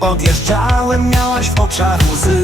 odjeżdżałem miałaś w oczach łzy.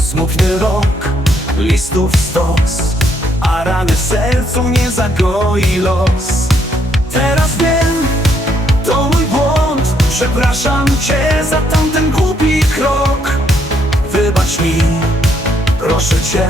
Smutny rok, listów stos A rany w sercu nie zagoi los. Teraz wiem, to mój błąd Przepraszam cię za tamten głupi krok. Wybacz mi, proszę cię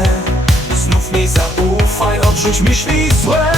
Znów mi zaufaj, odrzuć myśli złe.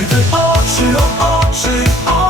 Gdy oczy o oczy, oczy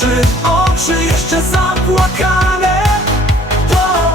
oczy, oczy jeszcze zapłakane. To,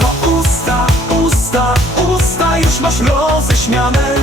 to usta, usta, usta już masz roześmiane.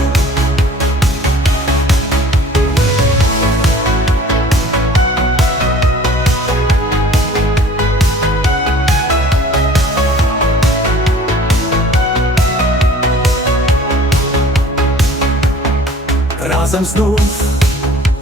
Razem znów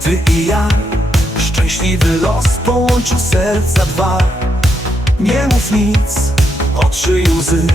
ty i ja Szczęśliwy los połączył serca dwa. Nie mów nic, oczy i łzy.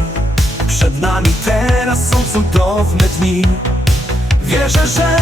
Przed nami teraz są cudowne dni. Wierzę, że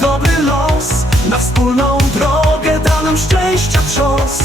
dobry los Na wspólną drogę da nam szczęścia trzos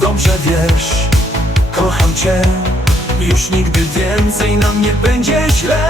Dobrze wiesz, kocham cię. Już nigdy więcej nam nie będzie źle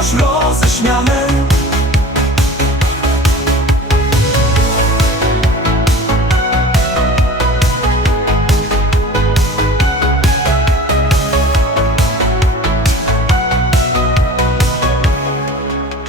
masz roześmiane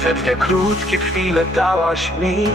Te dwie krótkie chwile dałaś mi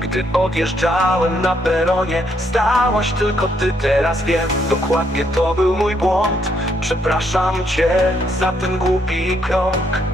Gdy odjeżdżałem na peronie. Stałaś tylko ty, teraz wiem Dokładnie to był mój błąd. Przepraszam cię za ten głupi krok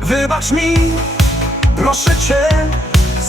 Wybacz mi, proszę cię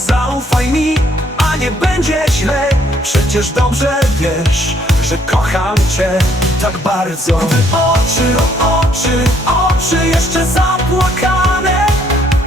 Zaufaj mi, a nie będzie źle. Przecież dobrze wiesz, że kocham cię tak bardzo. Gdy oczy oczy, oczy jeszcze zapłakane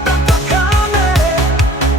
Zapłakane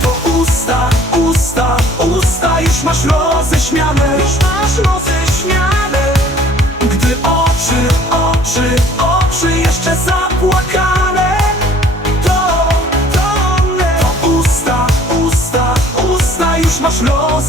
To usta, usta, usta już masz roześmiane. Już masz roześmiane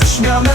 roześmiane